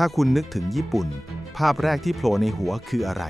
ถ้าคุณนึกถึงญี่ปุ่น ภาพแรกที่โผล่ในหัวคืออะไร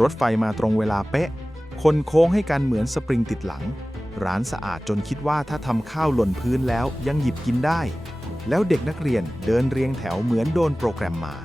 รถไฟมาตรงเวลาเป๊ะ คนโค้งให้กันเหมือนสปริงติดหลัง ร้านสะอาดจนคิดว่าถ้าทำข้าวหล่นพื้นแล้วยังหยิบกินได้ แล้วเด็กนักเรียนเดินเรียงแถวเหมือนโดนโปรแกรมมา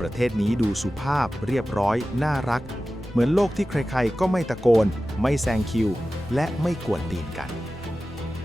ประเทศนี้ดูสุภาพเรียบร้อย น่ารัก เหมือนโลกที่ใครๆ ก็ไม่ตะโกน ไม่แซงคิว และไม่กวนตีนกัน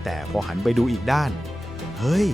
แต่พอหันไปดูอีกด้าน เฮ้ย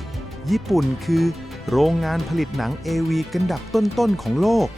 ญี่ปุ่นคือ โรงงานผลิตหนัง AV กันดับต้นๆของโลก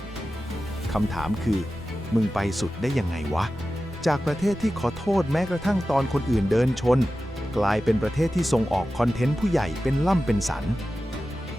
คำถามคือ มึงไปสุดได้ยังไงวะ จากประเทศที่ขอโทษแม้กระทั่งตอนคนอื่นเดินชน กลายเป็นประเทศที่ส่งออกคอนเทนต์ผู้ใหญ่เป็นล่ำเป็นสัน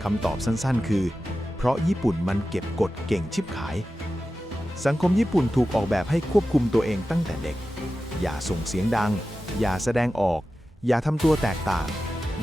คำตอบสั้นๆ คือ เพราะญี่ปุ่นมันเก็บกฎเก่งชิบขาย สังคมญี่ปุ่นถูกออกแบบให้ควบคุมตัวเองตั้งแต่เด็ก อย่าส่งเสียงดัง อย่าแสดงออก อย่าทำตัวแตกต่าง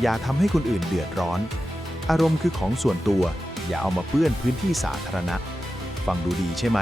อย่าทำให้คนอื่นเดือดร้อน อารมณ์คือของส่วนตัว อย่าเอามาเปื้อนพื้นที่สาธารณะ ฟังดูดีใช่ไหม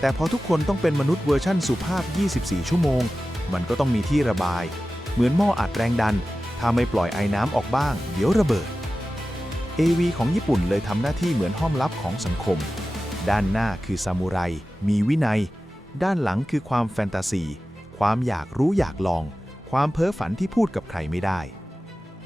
แต่พอทุกคนต้องเป็นมนุษย์เวอร์ชั่นสุภาพ 24 ชั่วโมง มันก็ต้องมีที่ระบาย เหมือนหม้ออัดแรงดัน ถ้าไม่ปล่อยไอ้น้ำออกบ้าง เดี๋ยวระเบิด AV ของญี่ปุ่นเลยทำหน้าที่เหมือนห้องลับของสังคม ด้านหน้าคือซามูไร มีวินัย ด้านหลังคือความแฟนตาซี ความอยากรู้อยากลอง ความเพ้อฝันที่พูดกับใครไม่ได้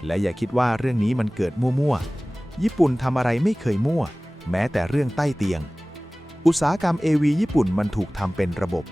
และอย่าคิดว่าเรื่องนี้มันเกิดมั่วๆ ญี่ปุ่นทำอะไรไม่เคยมั่ว แม้แต่เรื่องใต้เตียง อุตสาหกรรม AV ญี่ปุ่นมันถูกทำเป็นระบบ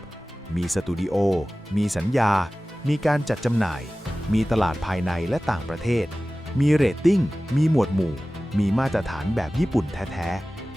มีสตูดิโอ มีสัญญา มีการจัดจำหน่าย มีตลาดภายในและต่างประเทศ มีเรตติ้ง มีหมวดหมู่ มีมาตรฐานแบบญี่ปุ่นแท้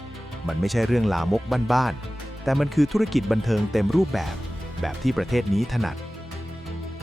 ๆ มันไม่ใช่เรื่องลามกบ้านๆ แต่มันคือธุรกิจบันเทิงเต็มรูปแบบ แบบที่ประเทศนี้ถนัด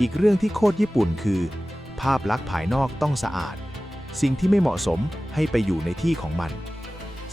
อีกเรื่องที่โคตรญี่ปุ่นคือ ภาพลักษณ์ภายนอกต้องสะอาด สิ่งที่ไม่เหมาะสมให้ไปอยู่ในที่ของมัน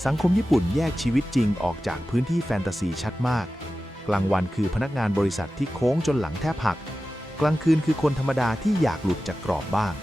สังคมญี่ปุ่นแยกชีวิตจริงออกจากพื้นที่แฟนตาซีชัดมาก กลางวันคือพนักงานบริษัทที่โค้งจนหลังแทบหัก กลางคืนคือคนธรรมดาที่อยากหลุดจากกรอบบ้าง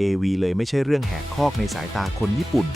AV เลยไม่ใช่เรื่องแหกคอกในสายตาคนญี่ปุ่น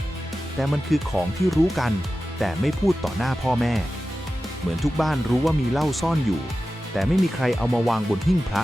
แต่มันคือของที่รู้กัน แต่ไม่พูดต่อหน้าพ่อแม่ เหมือนทุกบ้านรู้ว่ามีเหล้าซ่อนอยู่ แต่ไม่มีใครเอามาวางบนหิ้งพระ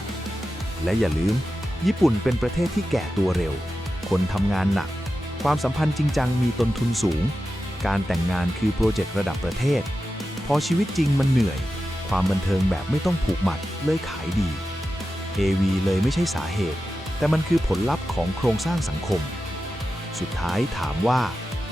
และอย่าลืม ญี่ปุ่นเป็นประเทศที่แก่ตัวเร็ว คนทำงานหนัก ความสัมพันธ์จริงจังมีต้นทุนสูง การแต่งงานคือโปรเจกต์ระดับประเทศ พอชีวิตจริงมันเหนื่อย ความบันเทิงแบบไม่ต้องผูกมัดเลยขายดี AV เลยไม่ใช่สาเหตุ แต่มันคือผลลัพธ์ของโครงสร้างสังคม สุดท้ายถามว่า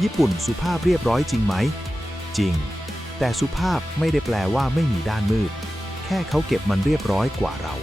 ญี่ปุ่นสุภาพเรียบร้อยจริงไหม จริง แต่สุภาพไม่ได้แปลว่าไม่มีด้านมืด แค่เขาเก็บมันเรียบร้อยกว่าเรา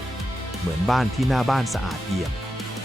เหมือนบ้านที่หน้าบ้านสะอาดเอี่ยม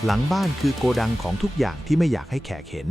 หลังบ้านคือโกดังของทุกอย่างที่ไม่อยากให้แขกเห็น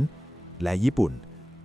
และญี่ปุ่น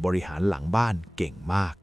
บริหารหลังบ้านเก่งมาก